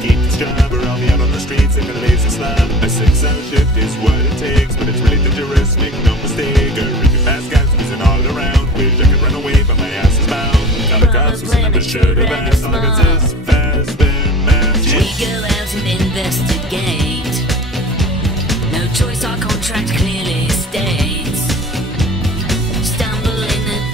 takes to I'll be out on the streets like a lazy slob. A six-hour shift is what it takes, but it's really dangerous, make no mistake. A really fast guys whizzing all around. Wish I could run away, but my ass is bound. Got the cops, listen, I never should have asked. All I got is fast and math.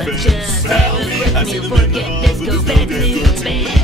Have no defense. Help me, but there's no damn good to me.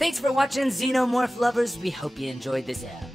Thanks for watching Xenomorph lovers. We hope you enjoyed this app.